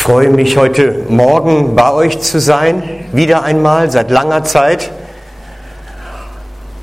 freue mich heute Morgen bei euch zu sein, wieder einmal seit langer Zeit.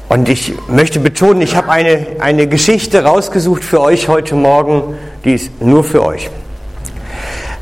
Und ich möchte betonen, ich habe eine, eine Geschichte rausgesucht für euch heute Morgen, die ist nur für euch.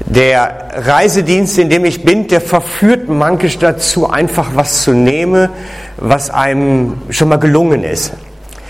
Der Reisedienst, in dem ich bin, der verführt mankisch dazu, einfach was zu nehmen, was einem schon mal gelungen ist.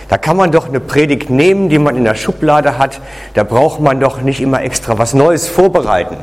Da kann man doch eine Predigt nehmen, die man in der Schublade hat. Da braucht man doch nicht immer extra was Neues vorbereiten.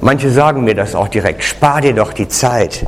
Manche sagen mir das auch direkt. Spar dir doch die Zeit.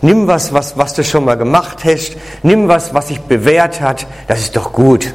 Nimm was, was, was du schon mal gemacht hast. Nimm was, was sich bewährt hat. Das ist doch gut.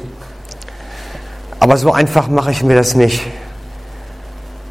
Aber so einfach mache ich mir das nicht.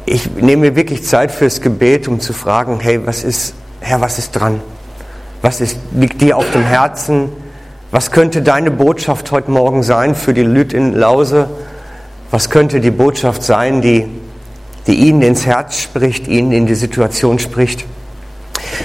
Ich nehme mir wirklich Zeit fürs Gebet, um zu fragen, hey, was ist, Herr, was ist dran? Was ist, liegt dir auf dem Herzen? Was könnte deine Botschaft heute Morgen sein für die Lüt in Lause? Was könnte die Botschaft sein, die die ihnen ins Herz spricht, ihnen in die Situation spricht.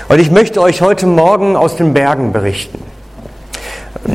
Und ich möchte euch heute Morgen aus den Bergen berichten.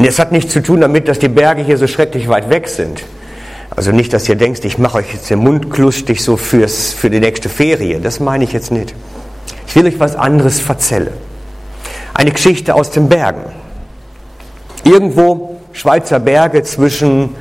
Es hat nichts zu tun damit, dass die Berge hier so schrecklich weit weg sind. Also nicht, dass ihr denkt, ich mache euch jetzt den Mund klustig so fürs, für die nächste Ferie. Das meine ich jetzt nicht. Ich will euch was anderes erzählen. Eine Geschichte aus den Bergen. Irgendwo Schweizer Berge zwischen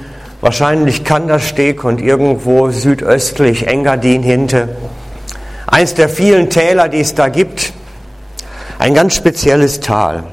wahrscheinlich Kandersteg und irgendwo südöstlich Engadin hinter. Eins der vielen Täler, die es da gibt, ein ganz spezielles Tal,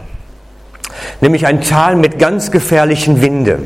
nämlich ein Tal mit ganz gefährlichen Winde.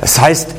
Das heißt,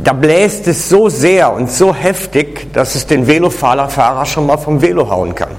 da bläst es so sehr und so heftig, dass es den Velofahrer schon mal vom Velo hauen kann.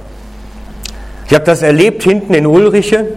Ich habe das erlebt hinten in Ulriche,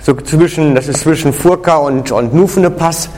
so zwischen, das ist zwischen Furka und, und Nufenepass.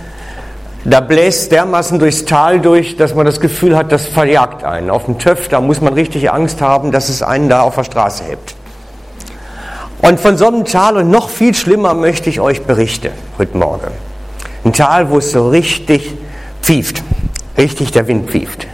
Da bläst dermaßen durchs Tal durch, dass man das Gefühl hat, das verjagt einen. Auf dem Töpf, da muss man richtig Angst haben, dass es einen da auf der Straße hebt. Und von so einem Tal und noch viel schlimmer möchte ich euch berichten heute Morgen. Ein Tal, wo es so richtig pfieft, richtig der Wind pfieft.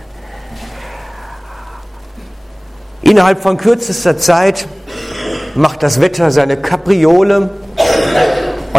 Innerhalb von kürzester Zeit macht das Wetter seine Kapriole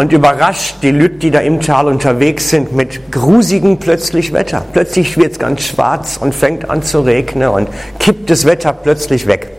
und überrascht die Leute, die da im Tal unterwegs sind, mit grusigem plötzlich Wetter. Plötzlich wird es ganz schwarz und fängt an zu regnen und kippt das Wetter plötzlich weg.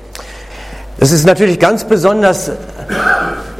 Das ist natürlich ganz besonders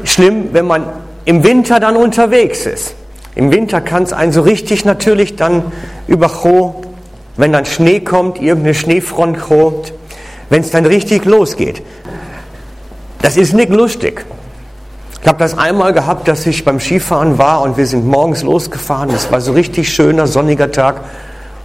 schlimm, wenn man im Winter dann unterwegs ist. Im Winter kann es einen so richtig natürlich dann überkommen, wenn dann Schnee kommt, irgendeine Schneefront kommt, wenn es dann richtig losgeht. Das ist nicht lustig. Ich habe das einmal gehabt, dass ich beim Skifahren war und wir sind morgens losgefahren. Es war so richtig schöner, sonniger Tag.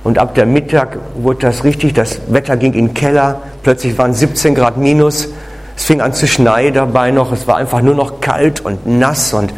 Und ab der Mittag wurde das richtig, das Wetter ging in den Keller. Plötzlich waren 17 Grad minus. Es fing an zu schneien dabei noch. Es war einfach nur noch kalt und nass. Und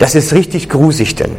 das ist richtig grusig denn.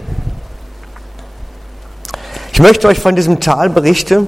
Ich möchte euch von diesem Tal berichten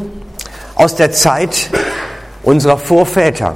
aus der Zeit unserer Vorväter.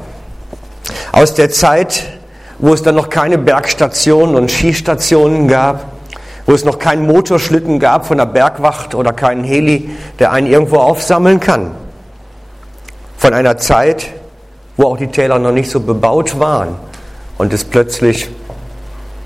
Aus der Zeit, wo es dann noch keine Bergstationen und Skistationen gab, wo es noch keinen Motorschlitten gab von der Bergwacht oder keinen Heli, der einen irgendwo aufsammeln kann. Von einer Zeit, wo auch die Täler noch nicht so bebaut waren und es plötzlich,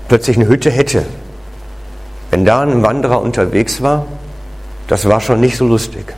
plötzlich eine Hütte hätte. Wenn da ein Wanderer unterwegs war, das war schon nicht so lustig.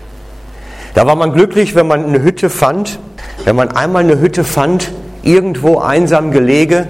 Da war man glücklich, wenn man eine Hütte fand, wenn man einmal eine Hütte fand, irgendwo einsam gelege,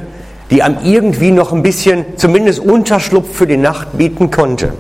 die einem irgendwie noch ein bisschen, zumindest Unterschlupf für die Nacht bieten konnte.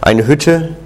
Eine Hütte,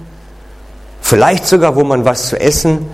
vielleicht sogar, wo man was zu essen,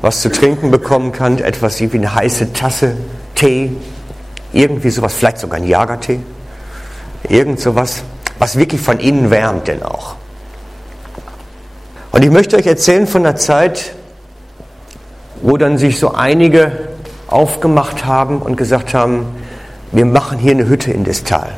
was zu trinken bekommen kann, etwas wie eine heiße Tasse Tee, irgendwie sowas, vielleicht sogar ein Jagertee, irgend sowas, was wirklich von innen wärmt denn auch. Und ich möchte euch erzählen von einer Zeit, wo dann sich so einige aufgemacht haben und gesagt haben, wir machen hier eine Hütte in das Tal.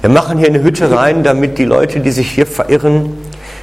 Wir machen hier eine Hütte rein, damit die Leute, die sich hier verirren,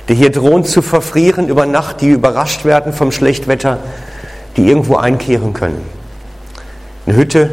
die hier drohen zu verfrieren über Nacht, die überrascht werden vom Schlechtwetter, die irgendwo einkehren können. Eine Hütte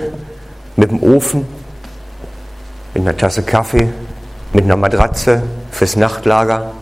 mit einem Ofen, mit einer Tasse Kaffee, mit einer Matratze fürs Nachtlager.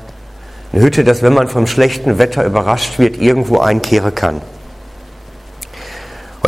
Eine Hütte, dass wenn man vom schlechten Wetter überrascht wird, irgendwo einkehren kann.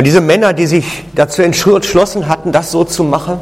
Und diese Männer, die sich dazu entschlossen hatten, das so zu machen,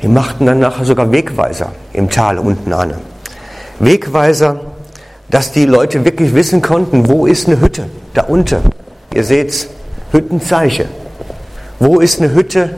die machten dann nachher sogar Wegweiser im Tal unten an. Wegweiser, dass die Leute wirklich wissen konnten, wo ist eine Hütte, da unten. Ihr seht, Hüttenzeichen. Wo ist eine Hütte?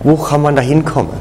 Wo kann man da hinkommen?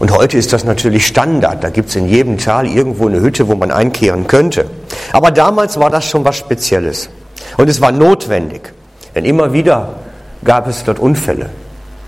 Und heute ist das natürlich Standard. Da gibt es in jedem Tal irgendwo eine Hütte, wo man einkehren könnte. Aber damals war das schon was Spezielles. Und es war notwendig. Denn immer wieder gab es dort Unfälle,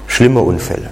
schlimme Unfälle.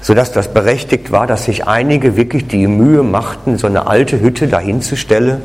Sodass das berechtigt war, dass sich einige wirklich die Mühe machten, so eine alte Hütte dahinzustellen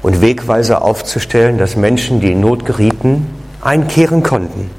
und Wegweiser aufzustellen, dass Menschen, die in Not gerieten, einkehren konnten.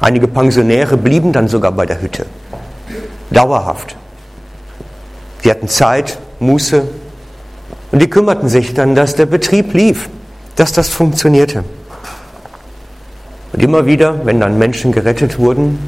Einige Pensionäre blieben dann sogar bei der Hütte. Dauerhaft. Die hatten Zeit, Muße und die kümmerten sich dann, dass der Betrieb lief, dass das funktionierte. Und immer wieder, wenn dann Menschen gerettet wurden,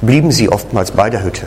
blieben sie oftmals bei der Hütte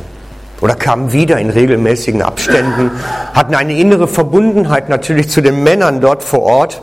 oder kamen wieder in regelmäßigen Abständen, hatten eine innere Verbundenheit natürlich zu den Männern dort vor Ort,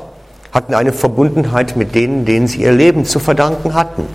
hatten eine Verbundenheit mit denen, denen sie ihr Leben zu verdanken hatten.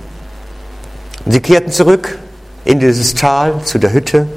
Und sie kehrten zurück in dieses Tal zu der Hütte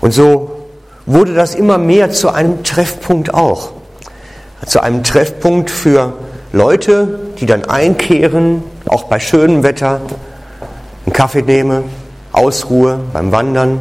und so wurde das immer mehr zu einem Treffpunkt auch, zu einem Treffpunkt für Leute, die dann einkehren, auch bei schönem Wetter, einen Kaffee nehmen, Ausruhe beim Wandern.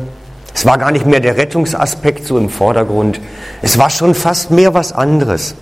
Es war gar nicht mehr der Rettungsaspekt so im Vordergrund. Es war schon fast mehr was anderes.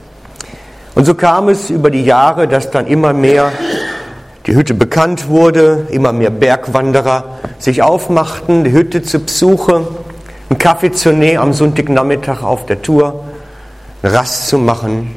Und so kam es über die Jahre, dass dann immer mehr die Hütte bekannt wurde, immer mehr Bergwanderer sich aufmachten, die Hütte zu besuchen, einen Kaffee zu nehmen am Sonntagnachmittag auf der Tour, Rast zu machen.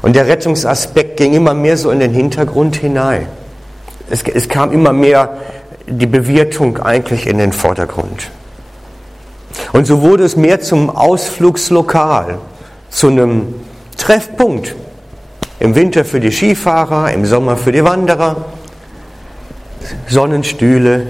Und der Rettungsaspekt ging immer mehr so in den Hintergrund hinein. Es, es kam immer mehr die Bewirtung eigentlich in den Vordergrund. Und so wurde es mehr zum Ausflugslokal, zu einem Treffpunkt. Im Winter für die Skifahrer, im Sommer für die Wanderer. Sonnenstühle,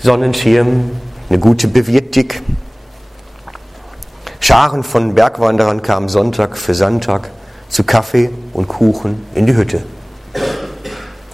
Sonnenschirm, eine gute Bewirtung. Scharen von Bergwanderern kamen Sonntag für Sonntag zu Kaffee und Kuchen in die Hütte.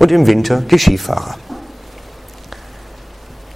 Und im Winter die Skifahrer.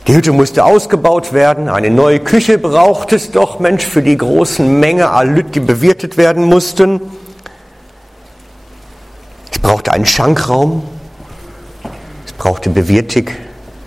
Die Hütte musste ausgebaut werden, eine neue Küche brauchte es doch, Mensch, für die großen Menge Alüt, die bewirtet werden mussten. Es brauchte einen Schankraum, es brauchte Bewirtig,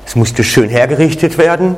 es musste schön hergerichtet werden.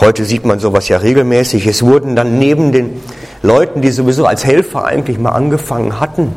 Heute sieht man sowas ja regelmäßig. Es wurden dann neben den Leuten, die sowieso als Helfer eigentlich mal angefangen hatten,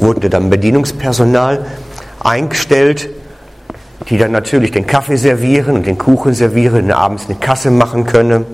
wurde dann Bedienungspersonal eingestellt, die dann natürlich den Kaffee servieren und den Kuchen servieren und abends eine Kasse machen können.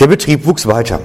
Der Betrieb wuchs weiter.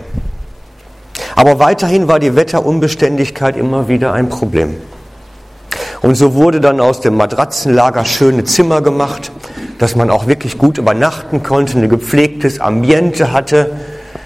Aber weiterhin war die Wetterunbeständigkeit immer wieder ein Problem. Und so wurde dann aus dem Matratzenlager schöne Zimmer gemacht, dass man auch wirklich gut übernachten konnte, ein gepflegtes Ambiente hatte.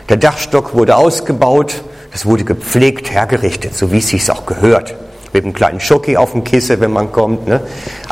Der Dachstock wurde ausgebaut, das wurde gepflegt hergerichtet, so wie es sich auch gehört mit einem kleinen Schoki auf dem Kissen, wenn man kommt. Ne?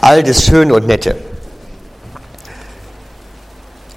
All das Schöne und Nette.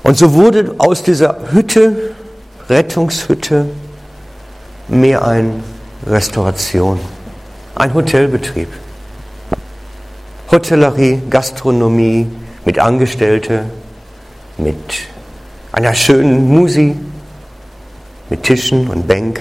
Und so wurde aus dieser Hütte, Rettungshütte, mehr ein Restauration, ein Hotelbetrieb. Hotellerie, Gastronomie mit Angestellte, mit einer schönen Musi, mit Tischen und Bänk.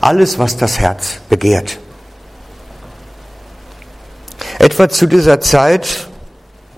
Alles, was das Herz begehrt. Etwa zu dieser Zeit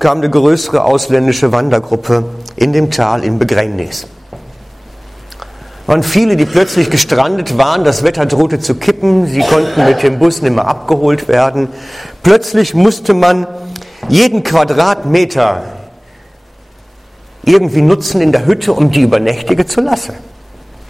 kam eine größere ausländische Wandergruppe in dem Tal in Begräbnis. waren viele, die plötzlich gestrandet waren, das Wetter drohte zu kippen, sie konnten mit dem Bus nicht mehr abgeholt werden. Plötzlich musste man jeden Quadratmeter irgendwie nutzen in der Hütte, um die übernächtige zu lassen.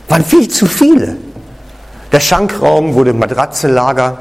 Waren viel zu viele. Der Schankraum wurde Matratzenlager,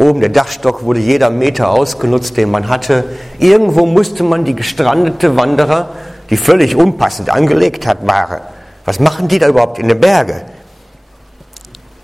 Oben der Dachstock wurde jeder Meter ausgenutzt, den man hatte. Irgendwo musste man die gestrandete Wanderer, die völlig unpassend angelegt hat, waren. Was machen die da überhaupt in den Bergen?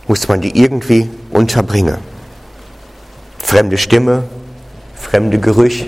Musste man die irgendwie unterbringen. Fremde Stimme, fremde Gerüche,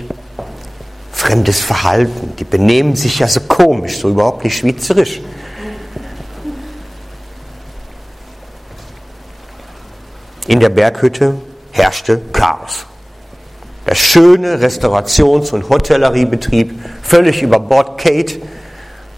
fremdes Verhalten. Die benehmen sich ja so komisch, so überhaupt nicht schweizerisch. In der Berghütte herrschte Chaos. Der schöne Restaurations- und Hotelleriebetrieb völlig über Bord Kate,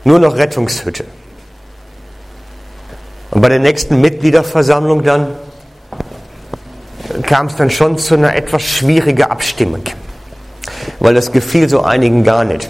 nur noch Rettungshütte. Und bei der nächsten Mitgliederversammlung dann kam es dann schon zu einer etwas schwierigen Abstimmung, weil das gefiel so einigen gar nicht.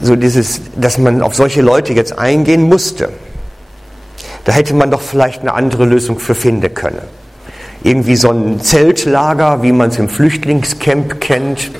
So dieses, dass man auf solche Leute jetzt eingehen musste. Da hätte man doch vielleicht eine andere Lösung für finden können. Irgendwie so ein Zeltlager, wie man es im Flüchtlingscamp kennt.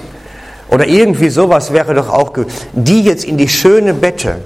Oder irgendwie sowas wäre doch auch, die jetzt in die schöne Bette,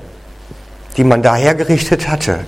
die man da hergerichtet hatte,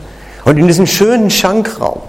und in diesem schönen Schankraum.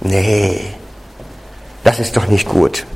Nee, das ist doch nicht gut.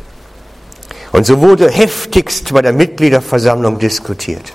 Und so wurde heftigst bei der Mitgliederversammlung diskutiert.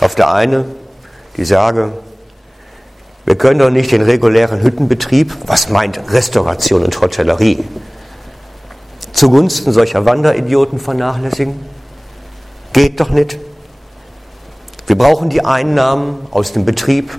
Auf der eine die Sage, wir können doch nicht den regulären Hüttenbetrieb, was meint Restauration und Hotellerie, zugunsten solcher Wanderidioten vernachlässigen. Geht doch nicht. Wir brauchen die Einnahmen aus dem Betrieb,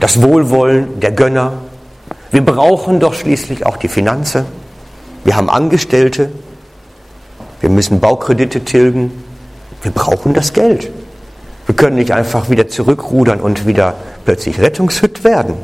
das Wohlwollen der Gönner. Wir brauchen doch schließlich auch die Finanzen. Wir haben Angestellte. Wir müssen Baukredite tilgen. Wir brauchen das Geld. Wir können nicht einfach wieder zurückrudern und wieder plötzlich Rettungshüt werden.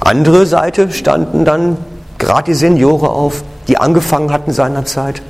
Andere Seite standen dann gerade die Senioren auf, die angefangen hatten seinerzeit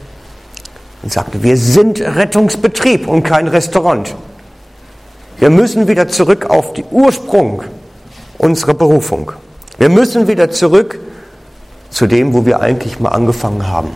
und sagten, wir sind Rettungsbetrieb und kein Restaurant. Wir müssen wieder zurück auf die Ursprung unserer Berufung. Wir müssen wieder zurück zu dem, wo wir eigentlich mal angefangen haben.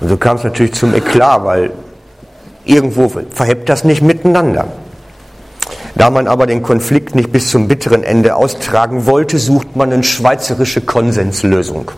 Und so kam es natürlich zum Eklat, weil irgendwo verhebt das nicht miteinander. Da man aber den Konflikt nicht bis zum bitteren Ende austragen wollte, sucht man eine schweizerische Konsenslösung.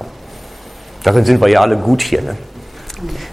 Darin sind wir ja alle gut hier. Ne?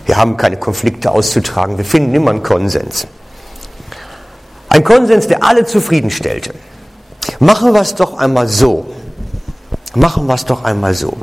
Wir haben keine Konflikte auszutragen, wir finden immer einen Konsens. Ein Konsens, der alle zufriedenstellte. Machen wir es doch einmal so. Machen wir es doch einmal so.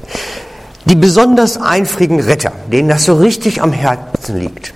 Die besonders eifrigen Retter, denen das so richtig am Herzen liegt,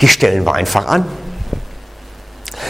die stellen wir einfach an.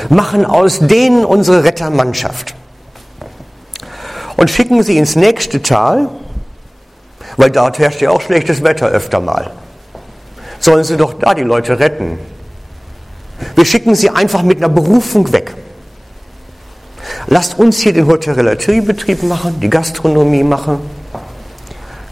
Machen aus denen unsere Rettermannschaft. Und schicken sie ins nächste Tal, weil dort herrscht ja auch schlechtes Wetter öfter mal. Sollen sie doch da die Leute retten. Wir schicken sie einfach mit einer Berufung weg. Lasst uns hier den Hotelleriebetrieb machen, die Gastronomie machen.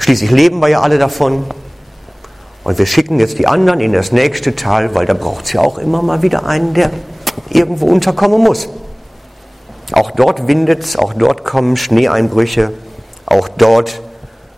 Schließlich leben wir ja alle davon. Und wir schicken jetzt die anderen in das nächste Tal, weil da braucht es ja auch immer mal wieder einen, der irgendwo unterkommen muss. Auch dort windet es, auch dort kommen Schneeeinbrüche, auch dort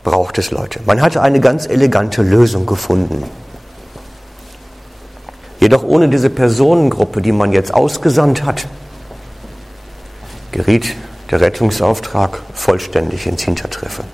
braucht es Leute. Man hatte eine ganz elegante Lösung gefunden. Jedoch ohne diese Personengruppe, die man jetzt ausgesandt hat, geriet der Rettungsauftrag vollständig ins Hintertreffen.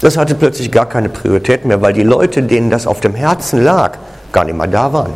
Das hatte plötzlich gar keine Priorität mehr, weil die Leute, denen das auf dem Herzen lag, gar nicht mehr da waren.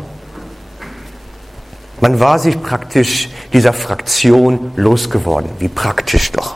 Man war sich praktisch dieser Fraktion losgeworden. Wie praktisch doch.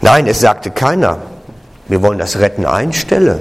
Nein, es sagte keiner, wir wollen das Retten einstellen.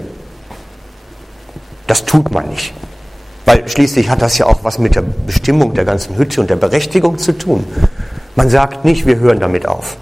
Das tut man nicht. Weil schließlich hat das ja auch was mit der Bestimmung der ganzen Hütte und der Berechtigung zu tun. Man sagt nicht, wir hören damit auf.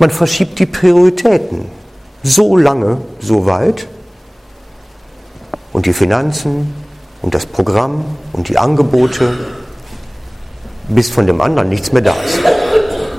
Man verschiebt die Prioritäten so lange, so weit und die Finanzen und das Programm und die Angebote, bis von dem anderen nichts mehr da ist.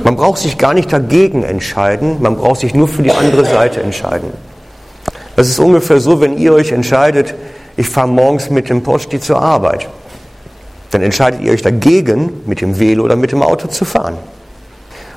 Man braucht sich gar nicht dagegen entscheiden, man braucht sich nur für die andere Seite entscheiden. Das ist ungefähr so, wenn ihr euch entscheidet, ich fahre morgens mit dem Posti zur Arbeit. Dann entscheidet ihr euch dagegen, mit dem Velo oder mit dem Auto zu fahren.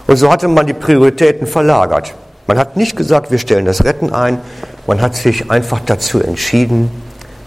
Und so hatte man die Prioritäten verlagert. Man hat nicht gesagt, wir stellen das Retten ein, man hat sich einfach dazu entschieden,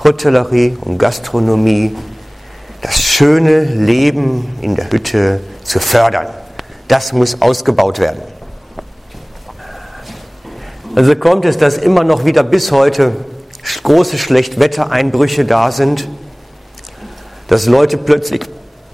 Hotellerie und Gastronomie, das schöne Leben in der Hütte zu fördern. Das muss ausgebaut werden. Also kommt es, dass immer noch wieder bis heute große Schlechtwettereinbrüche da sind, dass Leute plötzlich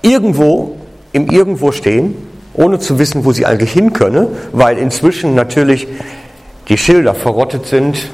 irgendwo im Irgendwo stehen ohne zu wissen, wo sie eigentlich hin können, weil inzwischen natürlich die Schilder verrottet sind.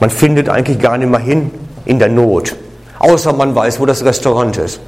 Man findet eigentlich gar nicht mehr hin in der Not, außer man weiß, wo das Restaurant ist.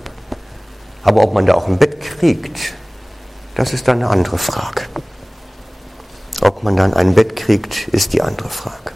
Aber ob man da auch ein Bett kriegt, das ist dann eine andere Frage. Ob man dann ein Bett kriegt, ist die andere Frage.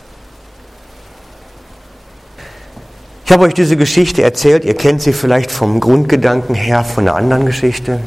Ich habe euch diese Geschichte erzählt, ihr kennt sie vielleicht vom Grundgedanken her von einer anderen Geschichte,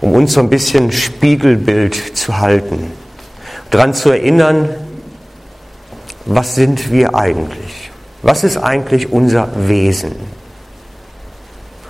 um uns so ein bisschen Spiegelbild zu halten, daran zu erinnern, was sind wir eigentlich? Was ist eigentlich unser Wesen?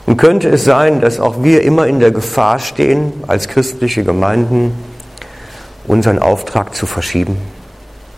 Und könnte es sein, dass auch wir immer in der Gefahr stehen, als christliche Gemeinden unseren Auftrag zu verschieben?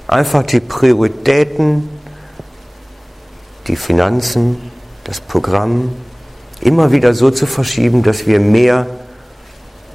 Einfach die Prioritäten die Finanzen, das Programm immer wieder so zu verschieben, dass wir mehr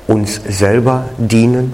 uns selber dienen,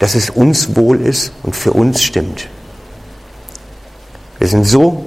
dass es uns wohl ist und für uns stimmt. Wir sind so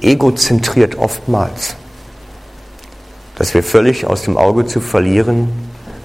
egozentriert oftmals, dass wir völlig aus dem Auge zu verlieren,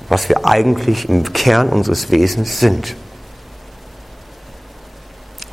was wir eigentlich im Kern unseres Wesens sind.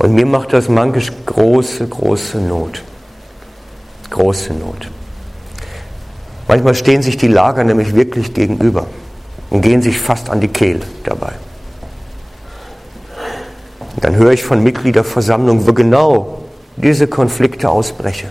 Und mir macht das manchmal große, große Not. Große Not. Manchmal stehen sich die Lager nämlich wirklich gegenüber und gehen sich fast an die Kehle dabei. Und dann höre ich von Mitgliederversammlungen, wo genau diese Konflikte ausbrechen.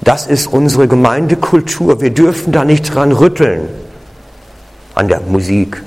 Das ist unsere Gemeindekultur. Wir dürfen da nicht dran rütteln. An der Musik,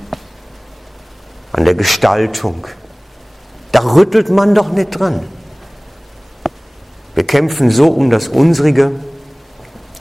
an der Gestaltung, da rüttelt man doch nicht dran. Wir kämpfen so um das Unsrige,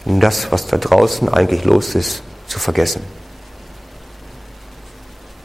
um das, was da draußen eigentlich los ist, zu vergessen.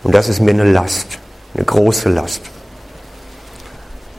Und das ist mir eine Last, eine große Last.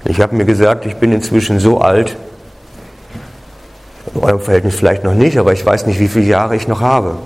Ich habe mir gesagt, ich bin inzwischen so alt, in eurem Verhältnis vielleicht noch nicht, aber ich weiß nicht, wie viele Jahre ich noch habe.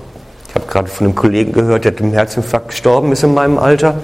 Ich habe gerade von einem Kollegen gehört, der dem Herzinfarkt gestorben ist in meinem Alter.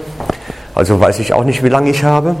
Also weiß ich auch nicht, wie lange ich habe.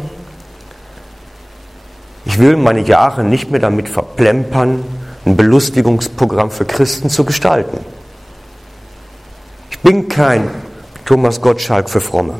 Ich will meine Jahre nicht mehr damit verplempern, ein Belustigungsprogramm für Christen zu gestalten. Ich bin kein Thomas Gottschalk für Fromme.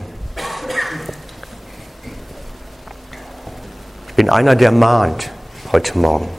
Ich bin einer, der mahnt heute Morgen.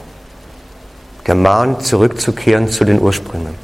Der mahnt, zurückzukehren zu den Ursprüngen.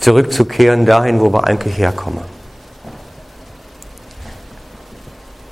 Zurückzukehren dahin, wo wir eigentlich herkommen.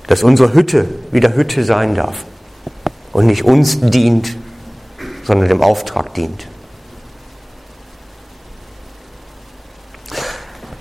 Dass unsere Hütte wieder Hütte sein darf und nicht uns dient, sondern dem Auftrag dient.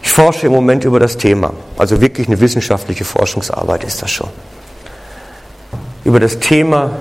Ich forsche im Moment über das Thema, also wirklich eine wissenschaftliche Forschungsarbeit ist das schon. Über das Thema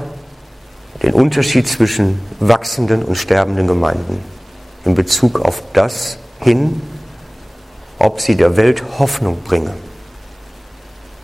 den Unterschied zwischen wachsenden und sterbenden Gemeinden in Bezug auf das hin, ob sie der Welt Hoffnung bringen.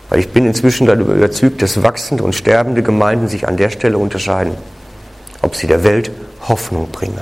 Weil ich bin inzwischen darüber überzeugt, dass wachsende und sterbende Gemeinden sich an der Stelle unterscheiden, ob sie der Welt Hoffnung bringen.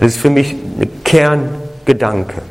Das ist für mich ein Kerngedanke.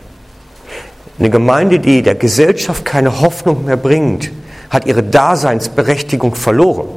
Eine Gemeinde, die der Gesellschaft keine Hoffnung mehr bringt, hat ihre Daseinsberechtigung verloren.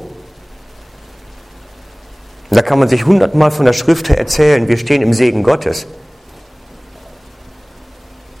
Da kann man sich hundertmal von der Schrift her erzählen, wir stehen im Segen Gottes.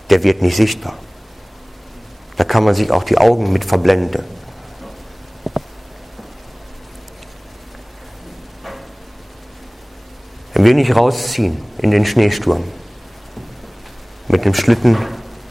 Der wird nicht sichtbar. Da kann man sich auch die Augen mit verblenden. Wenn wir nicht rausziehen in den Schneesturm, mit einem Schlitten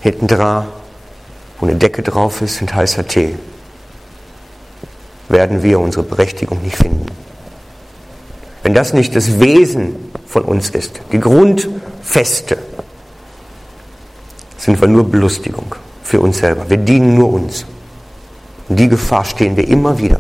hinten dran, wo eine Decke drauf ist und heißer Tee, werden wir unsere Berechtigung nicht finden. Wenn das nicht das Wesen von uns ist, die Grundfeste, sind wir nur Belustigung für uns selber. Wir dienen nur uns. Und die Gefahr stehen wir immer wieder.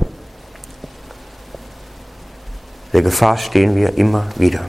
Der Gefahr stehen wir immer wieder.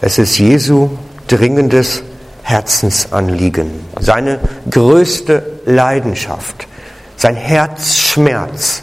Es ist Jesu dringendes Herzensanliegen, seine größte Leidenschaft, sein Herzschmerz,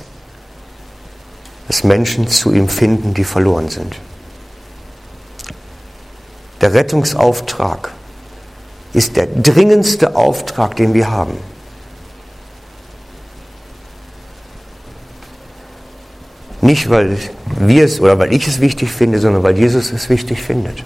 dass Menschen zu ihm finden, die verloren sind. Der Rettungsauftrag ist der dringendste Auftrag, den wir haben. Nicht, weil wir es oder weil ich es wichtig finde, sondern weil Jesus es wichtig findet.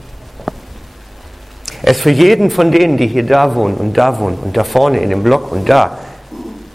Er ist für jeden von denen, die hier da wohnen und da wohnen und da vorne in dem Block und da,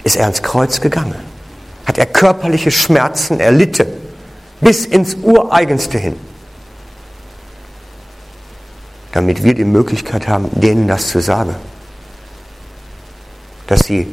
ist er ans Kreuz gegangen. Hat er körperliche Schmerzen erlitten, bis ins Ureigenste hin damit wir die Möglichkeit haben, denen das zu sagen. Dass sie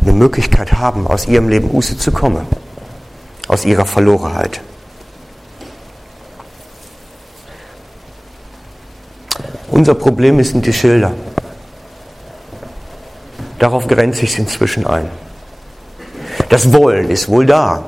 eine Möglichkeit haben, aus ihrem Leben Buße zu kommen, aus ihrer Verlorenheit. Unser Problem sind die Schilder. Darauf grenze ich es inzwischen ein. Das Wollen ist wohl da.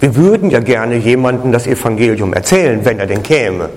Wir würden ja gerne jemandem das Evangelium erzählen, wenn er denn käme.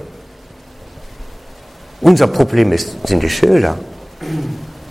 Unser Problem ist, sind die Schilder.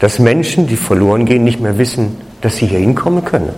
Dass Menschen, die verloren gehen, nicht mehr wissen, dass sie hier hinkommen können.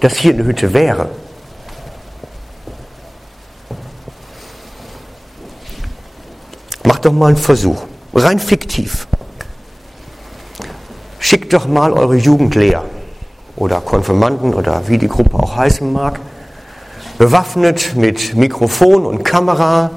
Dass hier eine Hütte wäre. Macht doch mal einen Versuch, rein fiktiv. Schickt doch mal eure Jugendlehrer oder Konfirmanden oder wie die Gruppe auch heißen mag, bewaffnet mit Mikrofon und Kamera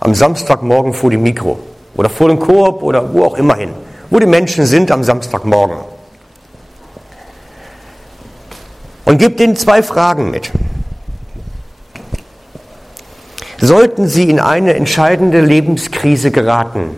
am Samstagmorgen vor dem Mikro oder vor dem Koop oder wo auch immer hin, wo die Menschen sind am Samstagmorgen. Und gebt ihnen zwei Fragen mit. Sollten sie in eine entscheidende Lebenskrise geraten,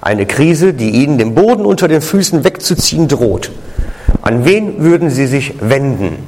eine Krise, die ihnen den Boden unter den Füßen wegzuziehen droht, an wen würden Sie sich wenden?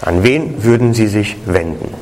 An wen würden Sie sich wenden?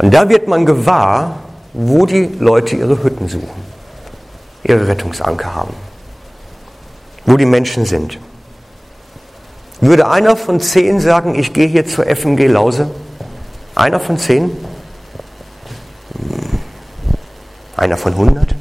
Und da wird man gewahr, wo die Leute ihre Hütten suchen, ihre Rettungsanker haben, wo die Menschen sind. Würde einer von zehn sagen, ich gehe hier zur FMG Lause? Einer von zehn? Hm. Einer von hundert?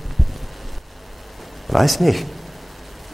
Weiß nicht.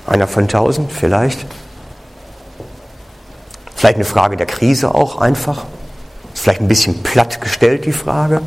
Einer von tausend vielleicht. Vielleicht eine Frage der Krise auch einfach. Vielleicht ein bisschen platt gestellt, die Frage.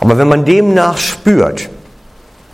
Aber wenn man demnach spürt,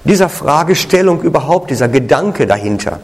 dieser Fragestellung überhaupt, dieser Gedanke dahinter,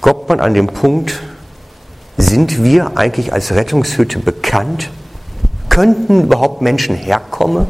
kommt man an den Punkt, sind wir eigentlich als Rettungshütte bekannt? Könnten überhaupt Menschen herkommen?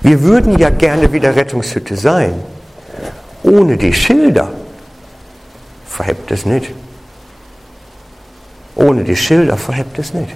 Wir würden ja gerne wieder Rettungshütte sein. Ohne die Schilder verhebt es nicht. Ohne die Schilder verhebt es nicht.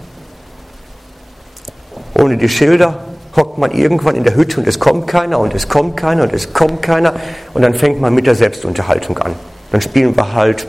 Ohne die Schilder hockt man irgendwann in der Hütte und es kommt keiner und es kommt keiner und es kommt keiner und dann fängt man mit der Selbstunterhaltung an. Dann spielen wir halt,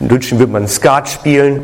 in Deutschen würde man Skat spielen.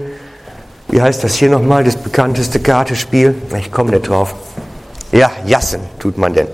Wie heißt das hier nochmal, das bekannteste Kartespiel? Ich komme nicht drauf. Ja, jassen tut man denn.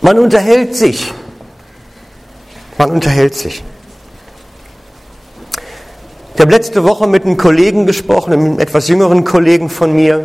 Man unterhält sich. Man unterhält sich. Ich habe letzte Woche mit einem Kollegen gesprochen, einem etwas jüngeren Kollegen von mir.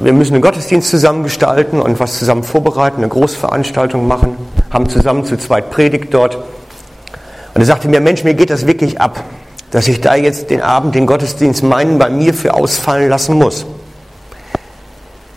Wir müssen einen Gottesdienst zusammen gestalten und was zusammen vorbereiten, eine Großveranstaltung machen, haben zusammen zu zweit predigt dort. Und er sagte mir, Mensch, mir geht das wirklich ab, dass ich da jetzt den Abend, den Gottesdienst meinen bei mir für ausfallen lassen muss.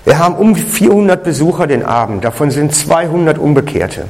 Wir haben um 400 Besucher den Abend, davon sind 200 Unbekehrte.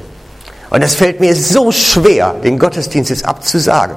Und es fällt mir so schwer, den Gottesdienst jetzt abzusagen.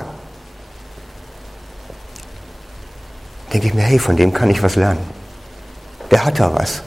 Denke ich mir, hey, von dem kann ich was lernen. Der hat da was.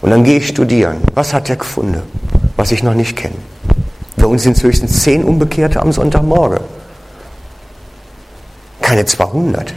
Und dann gehe ich studieren. Was hat der gefunden, was ich noch nicht kenne? Bei uns sind es höchstens 10 Unbekehrte am Sonntagmorgen. Keine 200.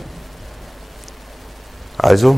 Also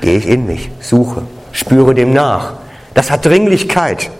gehe ich in mich, suche, spüre dem nach. Das hat Dringlichkeit,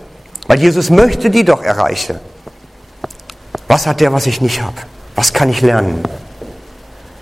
weil Jesus möchte die doch erreichen. Was hat der, was ich nicht habe? Was kann ich lernen?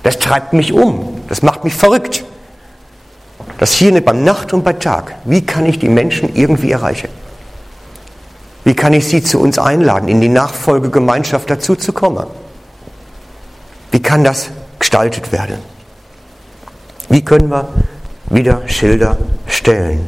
Das treibt mich um, das macht mich verrückt. Das hier beim Nacht und bei Tag. Wie kann ich die Menschen irgendwie erreichen? Wie kann ich sie zu uns einladen, in die Nachfolgegemeinschaft dazu zu kommen? Wie kann das gestaltet werden? Wie können wir wieder Schilder stellen.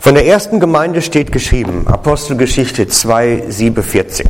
Von der ersten Gemeinde steht geschrieben, Apostelgeschichte 2, 47.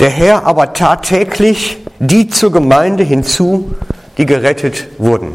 Der Herr aber tat täglich die zur Gemeinde hinzu, die gerettet wurden.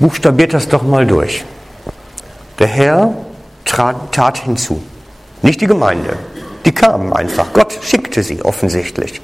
Buchstabiert das doch mal durch. Der Herr tat hinzu. Nicht die Gemeinde. Die kamen einfach. Gott schickte sie offensichtlich.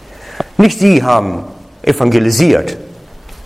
Nicht sie haben evangelisiert.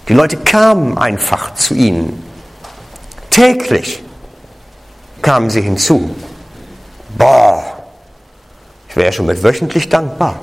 Die Leute kamen einfach zu ihnen. Täglich kamen sie hinzu. Boah, ich wäre schon mit wöchentlich dankbar.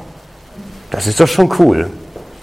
Das ist doch schon cool.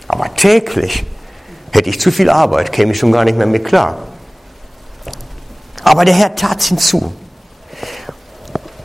Aber täglich hätte ich zu viel Arbeit, käme ich schon gar nicht mehr mit klar. Aber der Herr tat hinzu.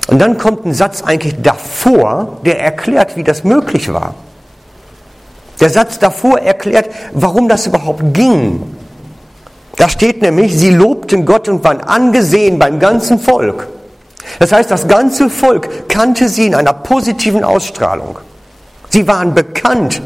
Und dann kommt ein Satz eigentlich davor, der erklärt, wie das möglich war. Der Satz davor erklärt, warum das überhaupt ging. Da steht nämlich, sie lobten Gott und waren angesehen beim ganzen Volk. Das heißt, das ganze Volk kannte sie in einer positiven Ausstrahlung. Sie waren bekannt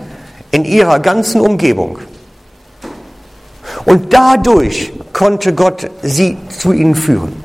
in ihrer ganzen Umgebung. Und dadurch konnte Gott sie zu ihnen führen.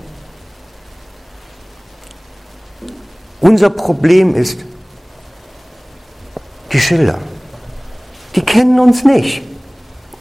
Unser Problem ist die Schilder. Die kennen uns nicht.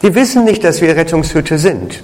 Die wissen nicht, dass wir Rettungshütte sind.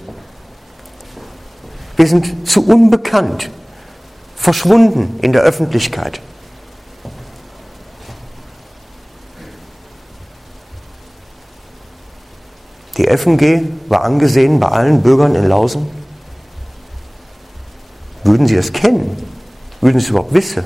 Wir sind zu unbekannt, verschwunden in der Öffentlichkeit. Die FNG war angesehen bei allen Bürgern in Lausen. Würden sie das kennen? Würden sie es überhaupt wissen?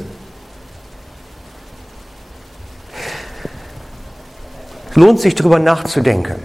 Lohnt sich darüber nachzudenken,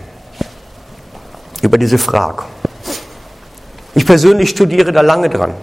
über diese Frage. Ich persönlich studiere da lange dran,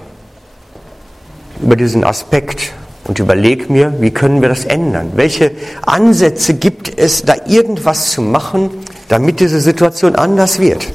über diesen Aspekt und überlege mir, wie können wir das ändern? Welche Ansätze gibt es, da irgendwas zu machen, damit diese Situation anders wird.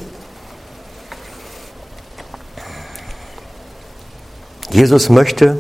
Jesus möchte,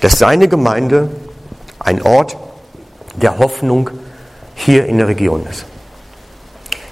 dass seine Gemeinde ein Ort der Hoffnung hier in der Region ist.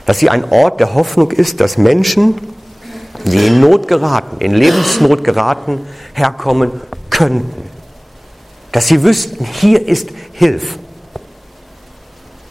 Dass sie ein Ort der Hoffnung ist, dass Menschen, die in Not geraten, in Lebensnot geraten, herkommen könnten. Dass sie wüssten, hier ist Hilfe.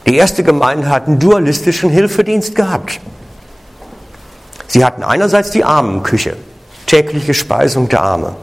Die erste Gemeinde hat einen dualistischen Hilfedienst gehabt. Sie hatten einerseits die Armenküche, tägliche Speisung der Arme.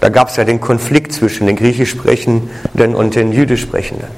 Da gab es ja den Konflikt zwischen den griechisch Sprechenden und den jüdisch Sprechenden.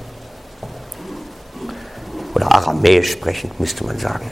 Oder aramäisch sprechend, müsste man sagen.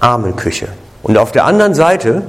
Armenküche. Und auf der anderen Seite,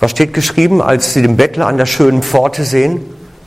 was steht geschrieben, als sie den Bettler an der schönen Pforte sehen?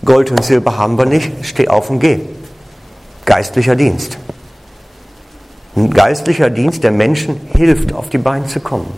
Gold und Silber haben wir nicht, steh auf und geh geistlicher Dienst. Ein geistlicher Dienst, der Menschen hilft, auf die Beine zu kommen.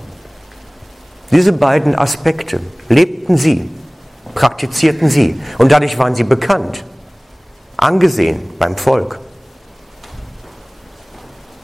Diese beiden Aspekte lebten sie, praktizierten sie und dadurch waren sie bekannt, angesehen beim Volk.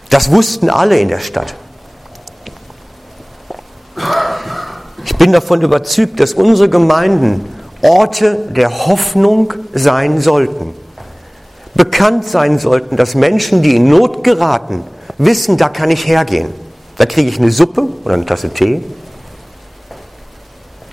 Das wussten alle in der Stadt. Ich bin davon überzeugt, dass unsere Gemeinden Orte der Hoffnung sein sollten bekannt sein sollten, dass Menschen, die in Not geraten, wissen, da kann ich hergehen. Da kriege ich eine Suppe oder eine Tasse Tee.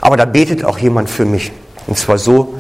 Aber da betet auch jemand für mich. Und zwar so,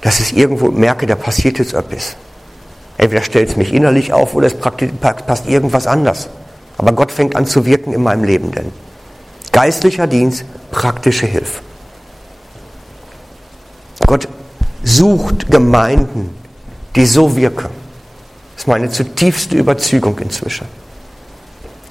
dass ich irgendwo merke, da passiert jetzt etwas. Entweder stellt es mich innerlich auf oder es passt irgendwas anders. Aber Gott fängt an zu wirken in meinem Leben denn. Geistlicher Dienst, praktische Hilfe. Gott sucht Gemeinden, die so wirken. Das ist meine zutiefste Überzeugung inzwischen.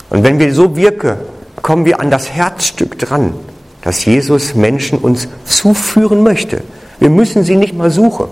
Und wenn wir so wirken, kommen wir an das Herzstück dran, dass Jesus Menschen uns zuführen möchte. Wir müssen sie nicht mal suchen.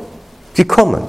Sie kommen.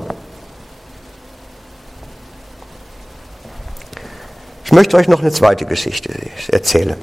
Ich möchte euch noch eine zweite Geschichte erzählen.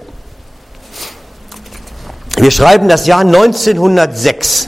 Wir schreiben das Jahr 1906.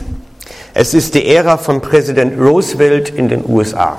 Es ist die Ära von Präsident Roosevelt in den USA.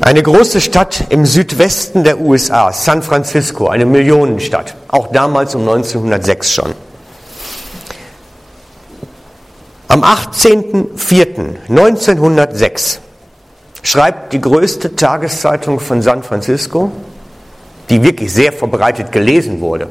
Eine große Stadt im Südwesten der USA, San Francisco, eine Millionenstadt, auch damals um 1906 schon. Am 18.04.1906 schreibt die größte Tageszeitung von San Francisco, die wirklich sehr verbreitet gelesen wurde,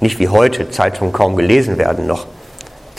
nicht wie heute Zeitungen kaum gelesen werden noch,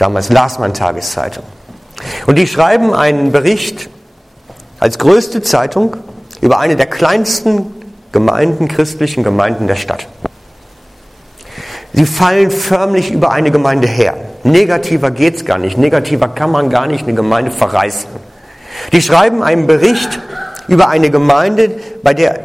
Damals las man Tageszeitung. Und die schreiben einen Bericht als größte Zeitung über eine der kleinsten Gemeinden, christlichen Gemeinden der Stadt. Sie fallen förmlich über eine Gemeinde her. Negativer geht es gar nicht. Negativer kann man gar nicht eine Gemeinde verreißen. Die schreiben einen Bericht über eine Gemeinde, bei der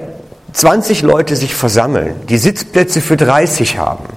20 Leute sich versammeln, die Sitzplätze für 30 haben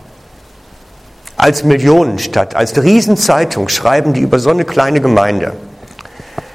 als Millionenstadt, als Riesenzeitung schreiben die über so eine kleine Gemeinde.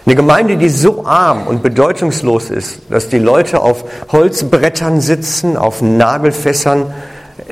Eine Gemeinde, die so arm und bedeutungslos ist, dass die Leute auf Holzbrettern sitzen, auf Nagelfässern,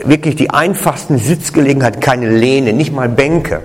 wirklich die einfachsten Sitzgelegenheiten, keine Lehne, nicht mal Bänke.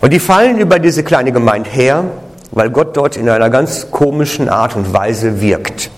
Und die fallen über diese kleine Gemeinde her, weil Gott dort in einer ganz komischen Art und Weise wirkt.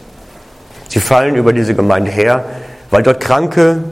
Sie fallen über diese Gemeinde her, weil dort Kranke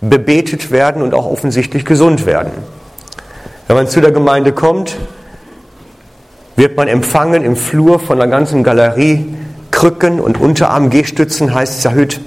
bebetet werden und auch offensichtlich gesund werden. Wenn man zu der Gemeinde kommt, wird man empfangen im Flur von der ganzen Galerie Krücken und Unterarm-Gehstützen, heißt erhöht,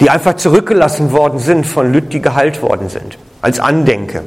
die einfach zurückgelassen worden sind von Lüt, die geheilt worden sind. Als Andenke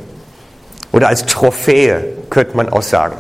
oder als Trophäe, könnte man auch sagen.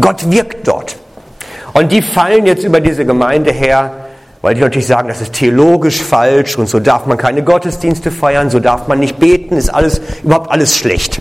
Gott wirkt dort. Und die fallen jetzt über diese Gemeinde her, weil die natürlich sagen, das ist theologisch falsch und so darf man keine Gottesdienste feiern, so darf man nicht beten, ist alles, überhaupt alles schlecht.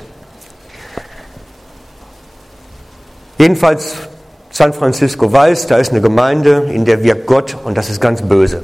Jedenfalls San Francisco weiß, da ist eine Gemeinde, in der wirkt Gott und das ist ganz böse.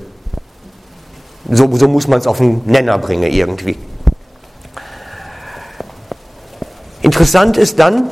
So, so muss man es auf den Nenner bringen irgendwie. Interessant ist dann,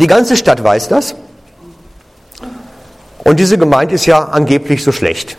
die ganze Stadt weiß das und diese Gemeinde ist ja angeblich so schlecht.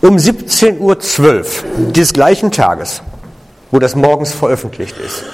Um 17.12 Uhr des gleichen Tages, wo das morgens veröffentlicht ist,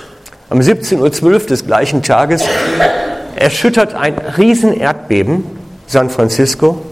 um 17.12 Uhr des gleichen Tages erschüttert ein Riesenerdbeben San Francisco.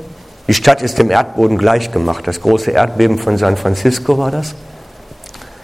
Die Stadt ist dem Erdboden gleichgemacht. Das große Erdbeben von San Francisco war das.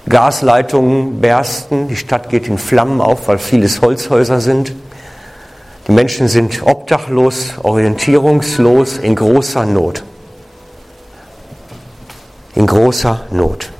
Gasleitungen bersten, die Stadt geht in Flammen auf, weil vieles Holzhäuser sind. Die Menschen sind obdachlos, orientierungslos, in großer Not. In großer Not.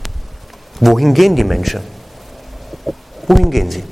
Wohin gehen die Menschen? Wohin gehen sie?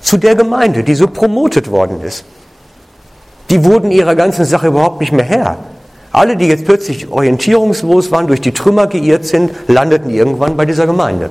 Zu der Gemeinde, die so promotet worden ist. Die wurden ihrer ganzen Sache überhaupt nicht mehr Herr. Alle, die jetzt plötzlich orientierungslos waren, durch die Trümmer geirrt sind, landeten irgendwann bei dieser Gemeinde.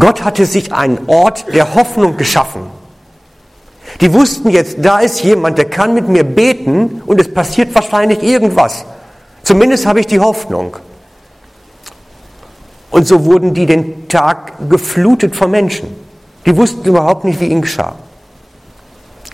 Gott hatte sich einen Ort der Hoffnung geschaffen. Die wussten jetzt, da ist jemand, der kann mit mir beten und es passiert wahrscheinlich irgendwas. Zumindest habe ich die Hoffnung. Und so wurden die den Tag geflutet von Menschen. Die wussten überhaupt nicht, wie ihnen geschah.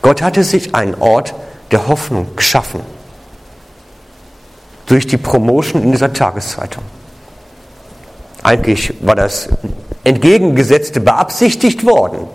Gott hatte sich einen Ort der Hoffnung geschaffen. Durch die Promotion in dieser Tageszeitung. Eigentlich war das entgegengesetzte beabsichtigt worden.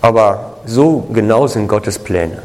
Aber so genau sind Gottes Pläne.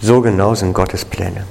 So genau sind Gottes Pläne.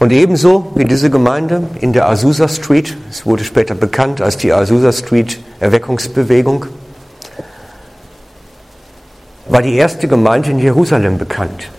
Und ebenso wie diese Gemeinde in der Azusa Street, es wurde später bekannt als die Azusa Street Erweckungsbewegung, war die erste Gemeinde in Jerusalem bekannt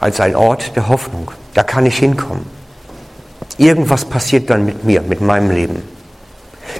als ein Ort der Hoffnung. Da kann ich hinkommen. Irgendwas passiert dann mit mir, mit meinem Leben.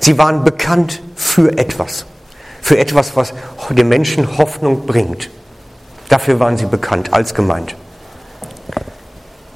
Sie waren bekannt für etwas, für etwas, was den Menschen Hoffnung bringt. Dafür waren sie bekannt als Gemeinde.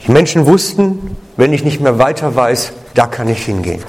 Die Menschen wussten, wenn ich nicht mehr weiter weiß, da kann ich hingehen.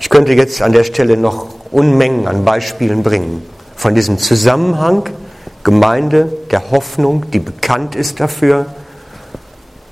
Ich könnte jetzt an der Stelle noch Unmengen an Beispielen bringen von diesem Zusammenhang Gemeinde der Hoffnung, die bekannt ist dafür,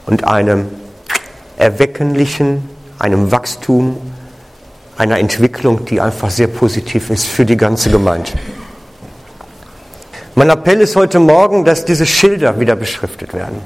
und einem erweckenlichen einem Wachstum, einer Entwicklung, die einfach sehr positiv ist für die ganze Gemeinde. Mein Appell ist heute Morgen, dass diese Schilder wieder beschriftet werden.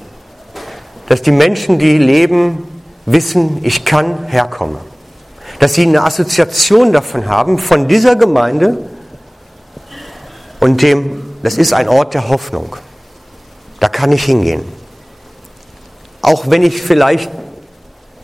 Dass die Menschen, die leben, wissen, ich kann herkommen. Dass sie eine Assoziation davon haben, von dieser Gemeinde und dem, das ist ein Ort der Hoffnung. Da kann ich hingehen. Auch wenn ich vielleicht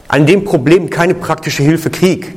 an dem Problem keine praktische Hilfe kriege.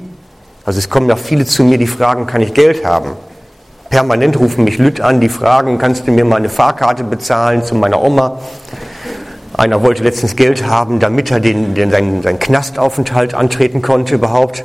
Also es kommen ja viele zu mir, die fragen, kann ich Geld haben? Permanent rufen mich Lüt an, die fragen, kannst du mir mal eine Fahrkarte bezahlen zu meiner Oma? Einer wollte letztens Geld haben, damit er den, den, seinen, seinen Knastaufenthalt antreten konnte überhaupt.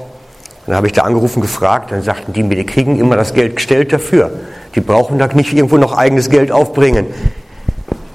Dann habe ich da angerufen, gefragt, dann sagten die mir, die kriegen immer das Geld gestellt dafür. Die brauchen da nicht irgendwo noch eigenes Geld aufbringen.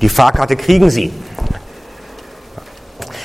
Die Fahrkarte kriegen sie.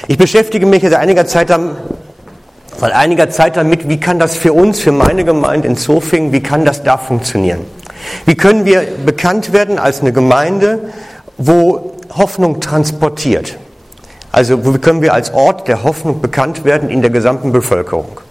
Ich beschäftige mich seit einiger Zeit, seit einiger Zeit damit, wie kann das für uns, für meine Gemeinde in Zofingen, wie kann das da funktionieren? Wie können wir bekannt werden als eine Gemeinde, wo Hoffnung transportiert? Also wie können wir als Ort der Hoffnung bekannt werden in der gesamten Bevölkerung?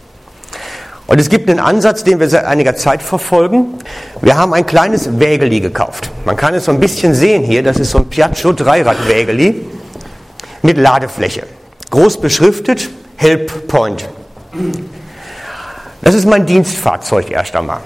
Und es gibt einen Ansatz, den wir seit einiger Zeit verfolgen. Wir haben ein kleines Wägeli gekauft. Man kann es so ein bisschen sehen hier. Das ist so ein Piaggio Dreirad-Wägeli mit Ladefläche. Groß beschriftet, Help Point. Das ist mein Dienstfahrzeug erst einmal.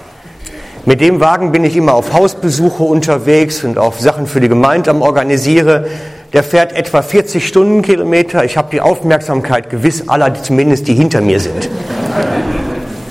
Mit dem Wagen bin ich immer auf Hausbesuche unterwegs und auf Sachen für die Gemeinde am Organisiere. Der fährt etwa 40 Stundenkilometer. Ich habe die Aufmerksamkeit gewiss aller, zumindest die hinter mir sind.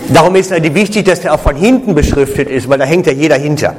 Darum ist es wichtig, dass der auch von hinten beschriftet ist, weil da hängt ja jeder hinter.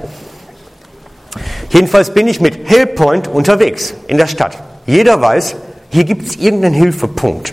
Jedenfalls bin ich mit Hellpoint unterwegs in der Stadt. Jeder weiß, hier gibt es irgendeinen Hilfepunkt.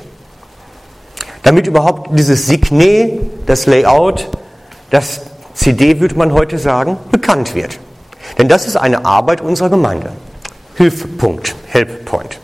Damit überhaupt dieses Signet, das Layout, das CD, würde man heute sagen, bekannt wird. Denn das ist eine Arbeit unserer Gemeinde. Hilfepunkt, Helppoint.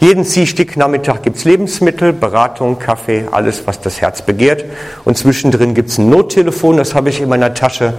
Jeden Ziehstick-Nachmittag gibt es Lebensmittel, Beratung, Kaffee, alles, was das Herz begehrt. Und zwischendrin gibt es ein Nottelefon, das habe ich in meiner Tasche.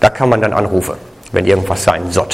Da kann man dann anrufen, wenn irgendwas sein soll.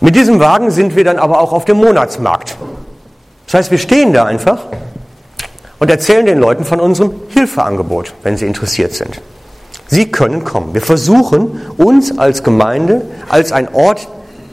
Mit diesem Wagen sind wir dann aber auch auf dem Monatsmarkt. Das heißt, wir stehen da einfach und erzählen den Leuten von unserem Hilfeangebot, wenn sie interessiert sind. Sie können kommen. Wir versuchen uns als Gemeinde, als ein Ort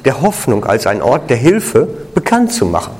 der Hoffnung, als ein Ort der Hilfe bekannt zu machen.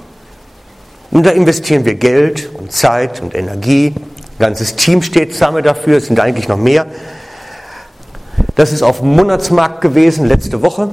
Und da investieren wir Geld und Zeit und Energie. Ein ganzes Team steht zusammen dafür, es sind eigentlich noch mehr. Das ist auf dem Monatsmarkt gewesen, letzte Woche.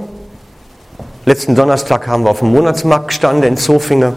Letzten Donnerstag haben wir auf dem Monatsmarkt gestanden in Zofingen.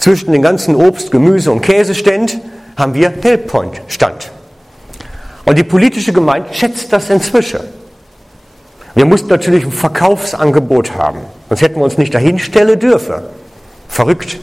Zwischen den ganzen Obst-, Gemüse- und Käseständ haben wir Helppoint-Stand. Und die politische Gemeinde schätzt das inzwischen. Wir mussten natürlich ein Verkaufsangebot haben, sonst hätten wir uns nicht dahinstellen dürfen. Verrückt.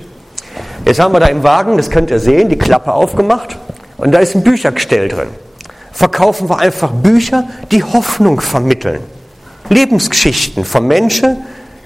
Jetzt haben wir da im Wagen, das könnt ihr sehen, die Klappe aufgemacht und da ist ein Büchergestell drin. Verkaufen wir einfach Bücher, die Hoffnung vermitteln. Lebensgeschichten von Menschen,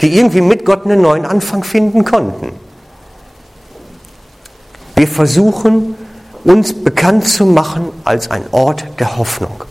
die irgendwie mit Gott einen neuen Anfang finden konnten. Wir versuchen, uns bekannt zu machen als ein Ort der Hoffnung.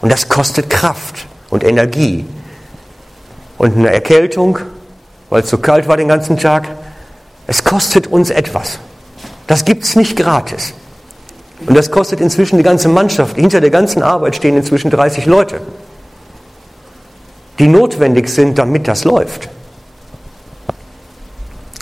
Und das kostet Kraft und Energie. Und eine Erkältung, weil es so kalt war den ganzen Tag, es kostet uns etwas. Das gibt es nicht gratis. Und das kostet inzwischen die ganze Mannschaft. Hinter der ganzen Arbeit stehen inzwischen 30 Leute, die notwendig sind, damit das läuft.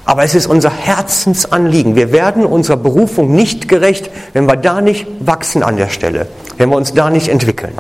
Aber es ist unser Herzensanliegen. Wir werden unserer Berufung nicht gerecht, wenn wir da nicht wachsen an der Stelle, wenn wir uns da nicht entwickeln.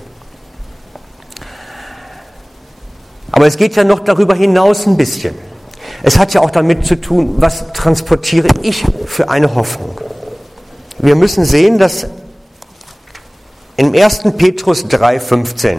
Aber es geht ja noch darüber hinaus ein bisschen. Es hat ja auch damit zu tun, was transportiere ich für eine Hoffnung. Wir müssen sehen, dass im 1. Petrus 3,15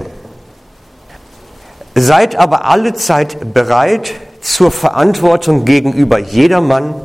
Seid aber alle Zeit bereit zur Verantwortung gegenüber jedermann,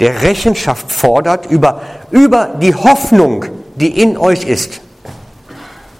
der Rechenschaft fordert über, über die Hoffnung, die in euch ist.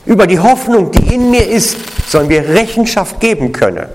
Über die Hoffnung, die in mir ist, sollen wir Rechenschaft geben können.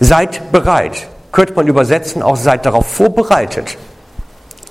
Seid bereit könnte man übersetzen, auch seid darauf vorbereitet,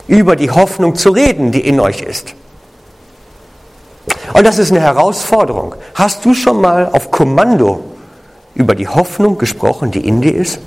über die Hoffnung zu reden, die in euch ist. Und das ist eine Herausforderung. Hast du schon mal auf Kommando über die Hoffnung gesprochen, die in dir ist?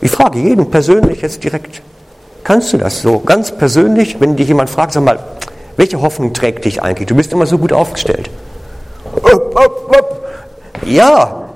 Ich frage jeden persönlich jetzt direkt. Kannst du das so ganz persönlich, wenn dich jemand fragt, sag mal, welche Hoffnung trägt dich eigentlich? Du bist immer so gut aufgestellt. Ja,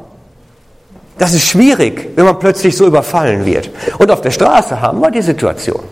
das ist schwierig, wenn man plötzlich so überfallen wird. Und auf der Straße haben wir die Situation.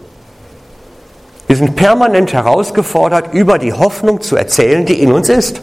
Wir sind permanent herausgefordert, über die Hoffnung zu erzählen, die in uns ist.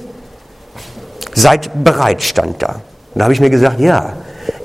Seid bereit, stand da. Und da habe ich mir gesagt, ja,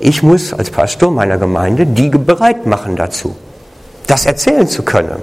ich muss als Pastor meiner Gemeinde die bereit machen dazu, das erzählen zu können.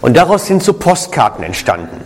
Und daraus sind so Postkarten entstanden.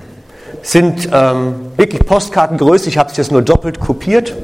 Sind ähm, wirklich Postkartengröße, ich habe es jetzt nur doppelt kopiert.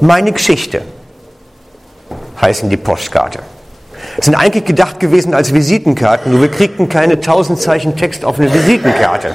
Meine Geschichte heißen die Postkarte. Sind eigentlich gedacht gewesen als Visitenkarten, nur wir kriegten keine tausend Zeichen Text auf eine Visitenkarte.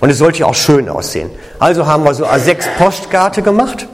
Und es sollte ja auch schön aussehen. Also haben wir so A6 Postkarte gemacht.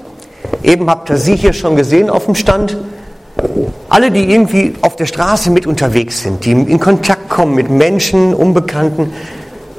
Eben habt ihr sie hier schon gesehen auf dem Stand. Alle, die irgendwie auf der Straße mit unterwegs sind, die in Kontakt kommen mit Menschen, Unbekannten,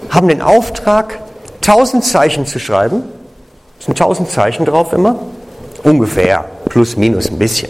haben den Auftrag, tausend Zeichen zu schreiben. Es sind tausend Zeichen drauf immer. Ungefähr, plus minus ein bisschen.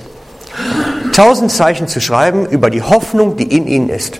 Tausend Zeichen zu schreiben über die Hoffnung, die in ihnen ist.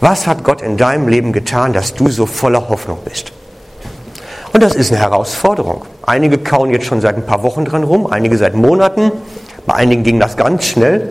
Was hat Gott in deinem Leben getan, dass du so voller Hoffnung bist? Und das ist eine Herausforderung. Einige kauen jetzt schon seit ein paar Wochen dran rum, einige seit Monaten. Bei einigen ging das ganz schnell.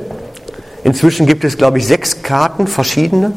Inzwischen gibt es, glaube ich, sechs Karten, verschiedene,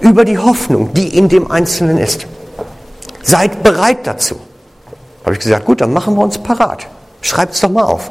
über die Hoffnung, die in dem Einzelnen ist. Seid bereit dazu. Habe ich gesagt, gut, dann machen wir uns parat. Schreibt es doch mal auf.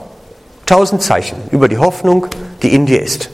Tausend Zeichen über die Hoffnung, die in dir ist.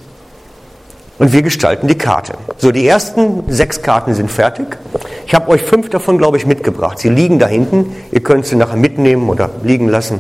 Und wir gestalten die Karte. So, die ersten sechs Karten sind fertig. Ich habe euch fünf davon, glaube ich, mitgebracht. Sie liegen da hinten. Ihr könnt sie nachher mitnehmen oder liegen lassen.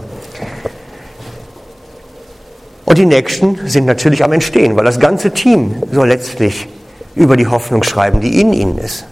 Und die nächsten sind natürlich am Entstehen, weil das ganze Team soll letztlich über die Hoffnung schreiben, die in ihnen ist.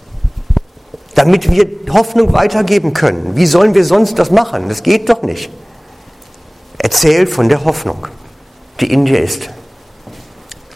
Damit wir Hoffnung weitergeben können. Wie sollen wir sonst das machen? Das geht doch nicht. Erzähl von der Hoffnung, die in dir ist.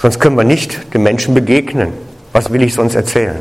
Sonst können wir nicht den Menschen begegnen. Was will ich sonst erzählen?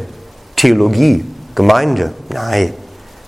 Theologie, Gemeinde? Nein.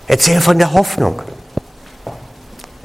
Erzähl von der Hoffnung.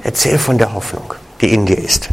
Erzähl von der Hoffnung, die in dir ist.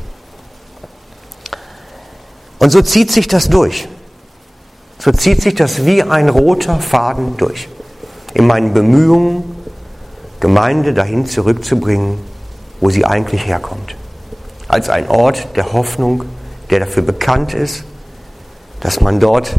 Und so zieht sich das durch. So zieht sich das wie ein roter Faden durch. In meinen Bemühungen, Gemeinde dahin zurückzubringen, wo sie eigentlich herkommt. Als ein Ort der Hoffnung, der dafür bekannt ist, dass man dort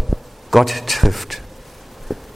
Gott trifft,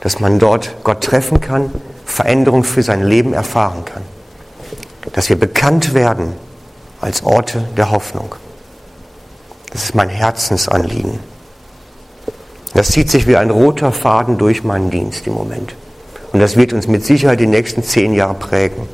dass man dort Gott treffen kann, Veränderung für sein Leben erfahren kann, dass wir bekannt werden als Orte der Hoffnung. Das ist mein Herzensanliegen. Das zieht sich wie ein roter Faden durch meinen Dienst im Moment. Und das wird uns mit Sicherheit die nächsten zehn Jahre prägen.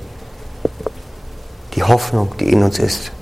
Die Hoffnung, die in uns ist,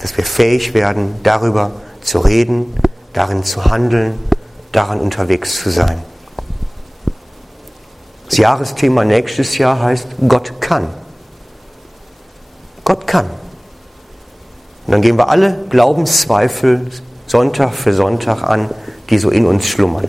dass wir fähig werden, darüber zu reden, darin zu handeln, daran unterwegs zu sein. Das Jahresthema nächstes Jahr heißt Gott kann. Gott kann. Und dann gehen wir alle Glaubenszweifel Sonntag für Sonntag an, die so in uns schlummern.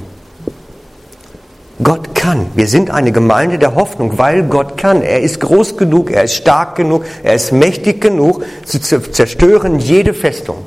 Gott kann. Wir sind eine Gemeinde der Hoffnung, weil Gott kann. Er ist groß genug, er ist stark genug, er ist mächtig genug zu zerstören jede Festung.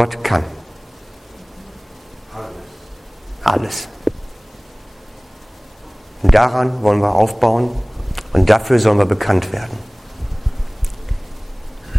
Gott kann. Alles. Und daran wollen wir aufbauen und dafür sollen wir bekannt werden.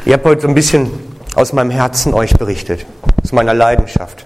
Ich habe heute so ein bisschen aus meinem Herzen euch berichtet, aus meiner Leidenschaft,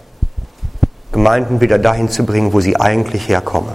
Gemeinden wieder dahin zu bringen, wo sie eigentlich herkommen.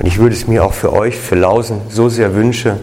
Und ich würde es mir auch für euch, für Lausen, so sehr wünschen,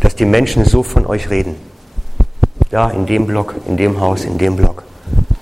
dass die Menschen so von euch reden. Da, in dem Block, in dem Haus, in dem Block.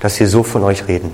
Dass sie so von euch reden.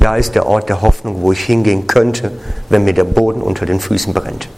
Da ist der Ort der Hoffnung, wo ich hingehen könnte, wenn mir der Boden unter den Füßen brennt.